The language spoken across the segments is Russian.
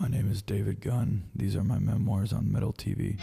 My name is David Gunn. These are my memoirs on Metal TV.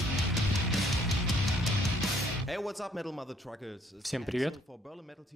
Всем привет!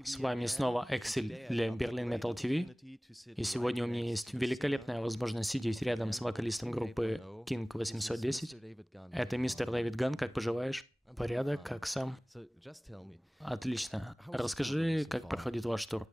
С вами снова Эксель для Berlin Metal TV. И сегодня у меня есть великолепная возможность сидеть рядом с вокалистом группы King 810. Это мистер Дэвид Ган. Как поживаешь? Порядок, как сам? Отлично. Расскажи, как проходит ваш тур.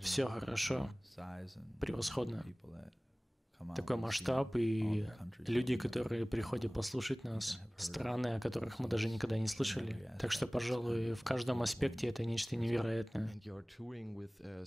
Все хорошо. Превосходно такой масштаб и люди, которые приходят послушать нас, страны, о которых мы даже никогда не слышали. Так что, пожалуй, в каждом аспекте это нечто невероятное.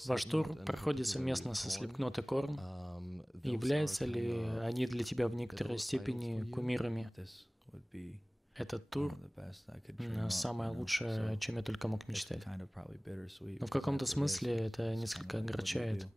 Ваш тур проходит совместно со Slipknot и Korn. Являются ли они для тебя в некоторой степени кумирами? Этот тур — самое лучшее, о чем я только мог мечтать. Но в каком-то смысле это несколько огорчает.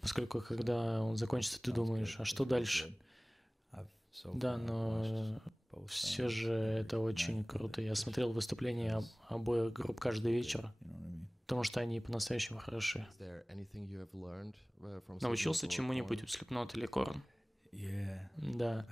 Поскольку когда он закончится, ты думаешь, а что дальше? Да, но все же это очень круто. Я смотрел выступления обоих групп каждый вечер, потому что они по-настоящему хороши. Научился чему-нибудь у Slipknot или Korn? Да,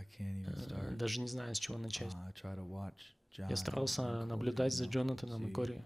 э, даже не знаю, с чего начать. Я старался наблюдать за Джонатаном и Кори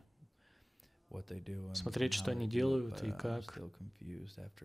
смотреть, что они делают и как.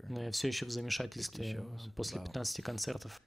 Но я все еще в замешательстве после 15 концертов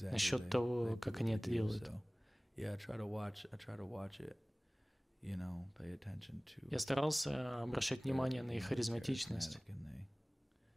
насчет того, как они это делают. Я старался обращать внимание на их харизматичность.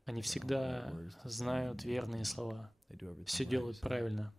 Они всегда знают верные слова, все делают правильно.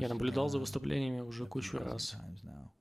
Я наблюдал за выступлениями уже кучу раз,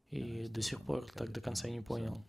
и до сих пор так до конца не понял.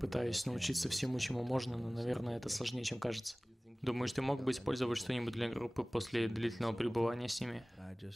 Пытаюсь научиться всему, чему можно, но, наверное, это сложнее, чем кажется. Думаешь, ты мог бы использовать что-нибудь для группы после длительного пребывания с ними?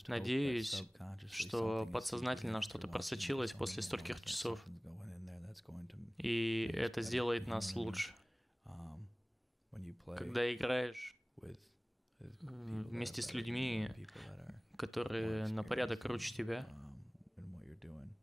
Надеюсь, что подсознательно что-то просочилось после стольких часов, и это сделает нас лучше. Когда играешь вместе с людьми, которые на порядок круче тебя,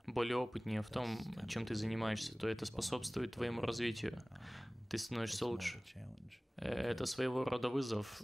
более опытнее в том, чем ты занимаешься, то это способствует твоему развитию. Ты становишься лучше. Это своего рода вызов,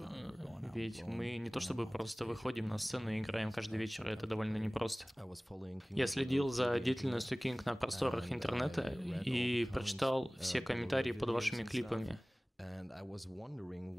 ведь мы не то чтобы просто выходим на сцену и играем каждый вечер, это довольно непросто. Я следил за деятельностью Кинг на просторах интернета и прочитал все комментарии под вашими клипами.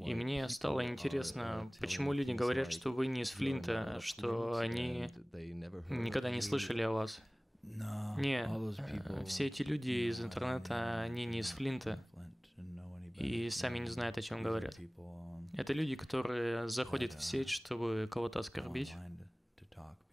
И мне стало интересно, почему люди говорят, что вы не из Флинта, что они никогда не слышали о вас. Не, э, все эти люди из интернета, они не из Флинта и сами не знают, о чем говорят. Это люди, которые заходят в сеть, чтобы кого-то оскорбить,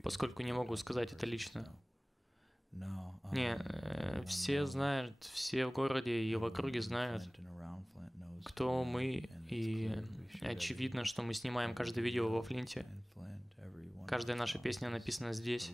поскольку не могут сказать это лично. Не, э, все знают, все в городе и в округе знают, кто мы, и очевидно, что мы снимаем каждое видео во Флинте. Каждая наша песня написана здесь.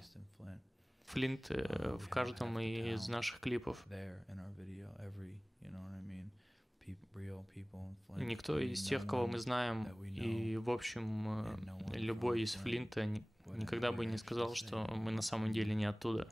Флинт э, в каждом из наших клипов. Никто из тех, кого мы знаем, и, в общем, э, любой из Флинта никогда бы не сказал, что мы на самом деле не оттуда.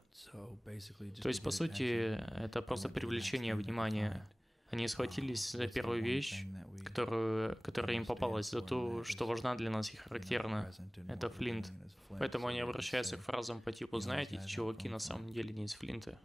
То есть, по сути, это просто привлечение внимания они схватились за первую вещь, которую, которая им попалась, за ту, что важна для нас и характерна. Это Флинт. Поэтому они обращаются к фразам по типу «Знаете, чуваки на самом деле не из Флинта».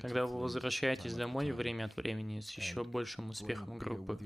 Когда вы возвращаетесь домой время от времени с еще большим успехом группы,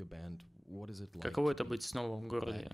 каково это быть снова в городе?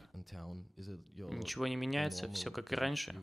Ничего не меняется, все как и раньше?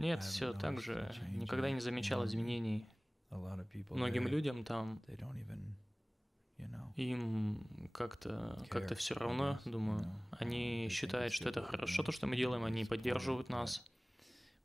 Нет, все так же. Никогда не замечал изменений. Многим людям там им как-то как-то все равно, думаю. Они считают, что это хорошо, то, что мы делаем, они поддерживают нас.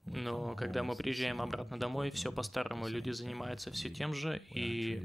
Но когда мы приезжаем обратно домой, все по-старому, люди занимаются все тем же, и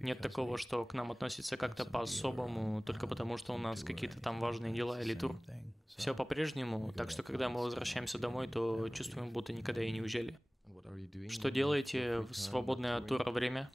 нет такого, что к нам относятся как-то по-особому, только потому что у нас какие-то там важные дела или тур. Все по-прежнему, так что когда мы возвращаемся домой, то чувствуем, будто никогда и не уезжали. Что делаете в свободное от тура время?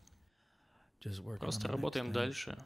Просто работаем дальше.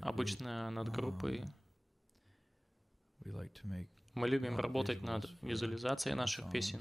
Обычно над группой. Мы любим работать над визуализацией наших песен.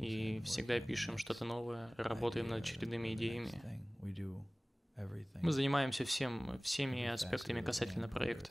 И всегда пишем что-то новое, работаем над очередными идеями. Мы занимаемся всем, всеми аспектами касательно проекта,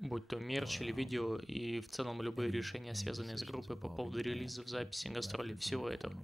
будь то мерч или видео, и в целом любые решения, связанные с группой по поводу релизов, записи, гастролей, всего этого.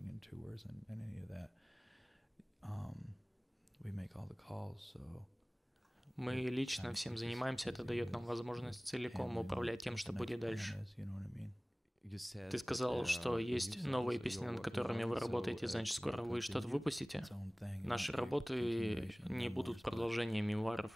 Мы лично всем занимаемся, это дает нам возможность целиком управлять тем, что будет дальше. Ты сказал, что есть новые песни, над которыми вы работаете, значит, скоро вы что-то выпустите. Наши работы не будут продолжением мемуаров.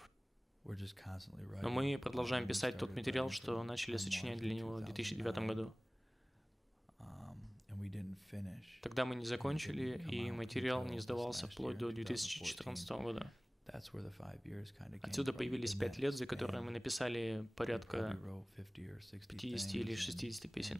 Но мы продолжаем писать тот материал, что начали сочинять для него в 2009 году. Тогда мы не закончили, и материал не сдавался вплоть до 2014 года. Отсюда появились пять лет, за которые мы написали порядка 50 или 60 песен.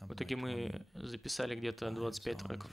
В итоге мы записали где-то 25 треков.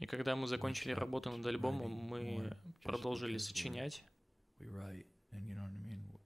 И когда мы закончили работу над альбомом, мы продолжили сочинять.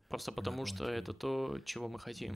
Просто потому, что это то, чего мы хотим.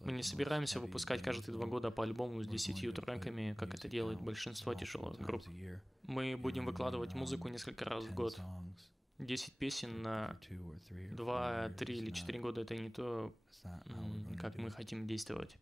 Мы не собираемся выпускать каждые два года по альбому с десятью треками, как это делает большинство тяжелых групп. Мы будем выкладывать музыку несколько раз в год. Десять песен на два, три или четыре года — это не то, как мы хотим действовать.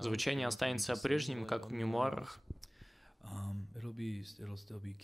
Звучание останется прежним, как в мемуарах. Um,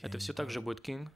это все так же будет King,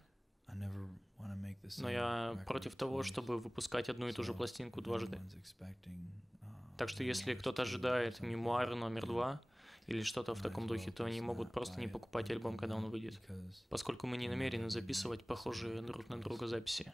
но я против того, чтобы выпускать одну и ту же пластинку дважды. Uh, так что если кто-то ожидает мемуар номер два или что-то в таком духе, то они могут просто не покупать альбом, когда он выйдет, поскольку мы не намерены записывать похожие друг на друга записи.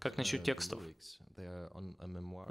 Как насчет текстов?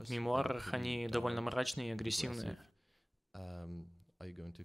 В мемуарах они довольно мрачные и агрессивные.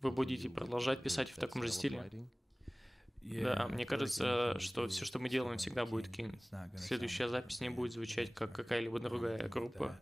Вы будете продолжать писать в таком же стиле? Да, мне кажется, что все, что мы делаем, всегда будет King. Следующая запись не будет звучать как какая-либо другая группа.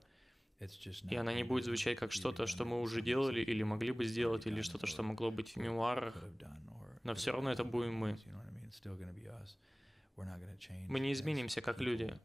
И она не будет звучать как что-то, что мы уже делали или могли бы сделать, или что-то, что могло быть в мемуарах. Но все равно это будем мы. Мы не изменимся как люди.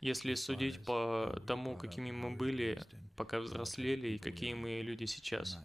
Если судить по тому, какими мы были, пока взрослели, и какие мы люди сейчас.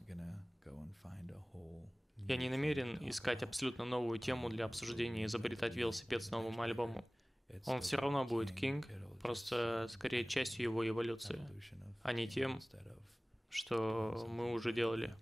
Я не намерен искать абсолютно новую тему для обсуждения и изобретать велосипед с новым альбомом. Он все равно будет King, просто скорее частью его эволюции, а не тем, что мы уже делали.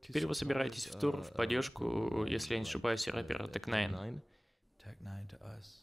Теперь вы собираетесь в тур, в поддержку, если я не ошибаюсь, рэпера Tech Nine.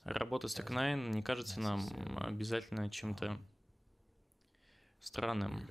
Работа с Tech Nine не кажется нам обязательно чем-то странным.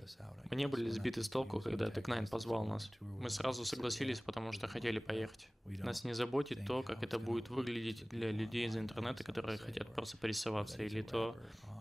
Мы не были сбиты с толку, когда Текнайн позвал нас. Мы сразу согласились, потому что хотели поехать. Нас не заботит то, как это будет выглядеть для людей из интернета, которые хотят просто порисоваться, или то,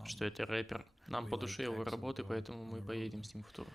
что это рэпер. Нам по душе его работы, поэтому мы поедем с ним в тур.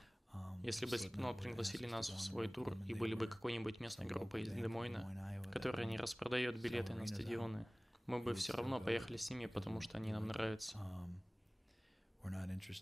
Если бы Slipknot пригласили нас в свой тур и были бы какой-нибудь местной группой из Демойна, которая не распродает билеты на стадионы, мы бы все равно поехали с ними, потому что они нам нравятся.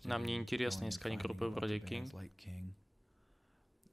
Нам не интересно искать группы вроде King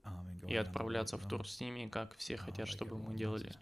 um, и отправляться в тур с ними, как все uh, хотят, чтобы мы делали.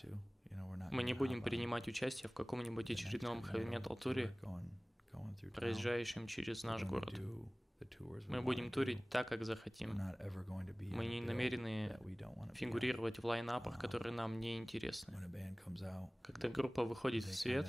Мы не будем принимать участие в каком-нибудь очередном хэви-метал туре, проезжающем через наш город. Мы будем турить так, как захотим. Мы не намерены фигурировать в лайнапах, um, которые нам не интересны. Когда группа выходит в свет,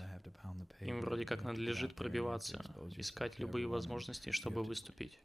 им вроде как надлежит пробиваться, искать любые возможности, чтобы выступить.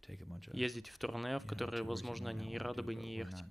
Ездить в турне, в которые, возможно, они и рады бы не ехать.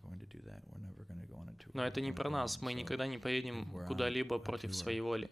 Но это не про нас, мы никогда не поедем куда-либо против своей воли.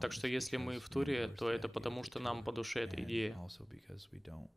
Так что если мы в туре, то это потому, что нам по душе эта идея.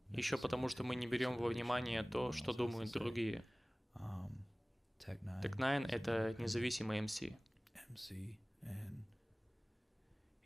Еще потому, что мы не берем во внимание то, что думают другие. Tech Nine — это независимый MC.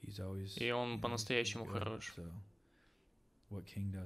И он по-настоящему хорош.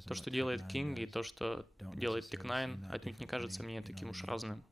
То, что делает King, и то, что делает Tech Nine, отнюдь не кажется мне таким уж разным.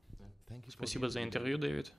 Спасибо за интервью, Дэвид.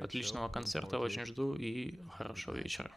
Отличного концерта, очень жду и хорошего вечера.